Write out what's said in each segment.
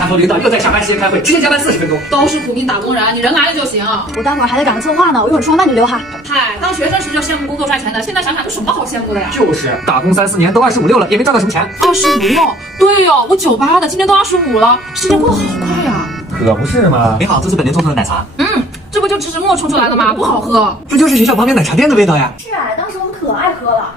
下头领导又在下班时间开会，直接加班四十分钟。都是苦命打工人，你人来了就行。我待会儿还得赶个策划呢，我一会儿吃完饭就溜哈。嗨，当学生时就羡慕工作赚钱的，现在想想有什么好羡慕的呀？就是打工三四年都二十五六了，也没赚到什么钱。二十五六，对哦，我九八的，今年都二十五了，时间过得好快呀。可不是嘛！你好，这是本年做出的奶茶。嗯，这不就芝士沫冲出来的吗？不好喝。这就是学校旁边奶茶店的味道呀。是啊，当时我们可爱喝了。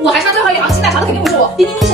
我还差最后一行，新奶茶的肯定不是我。弟弟，你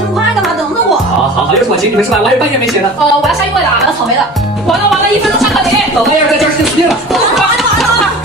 我请你们吃饭，我还有半夜没写呢。哦，我要下一位了，来了草莓的。完了完了，一分钟差个零。老大要是在这儿就死定了。完了完了完了。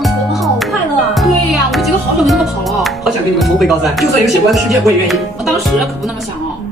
我们好快乐啊！对呀，我们几个好久没那么跑了。好想跟你们重回高三，就算有写不完的世界，我也愿意。我当时可不那么想哦。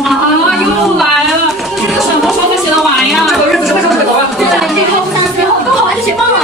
啊，又来了，这日子什么时候才写得完呀？这个日子什么时候才走啊？对啊，你这考不上最后高考完就解放了。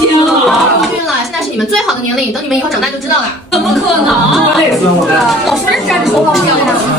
天啊！过训了，现在是你们最好的年龄，等你们以后长大就知道了。怎么可能？累死我们！老师站着说话不腰他今晚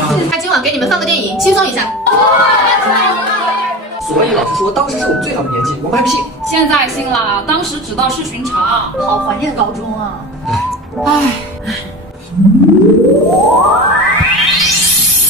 给你们放个电影，轻松一下。所以老师说，当时是我们最好的年纪，我们还不信。现在信了，当时只道是寻常。好怀念高中啊！唉，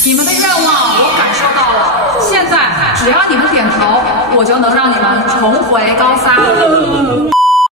你们的愿望我感受到了，现在只要你们点头，我就能让你们重回高三。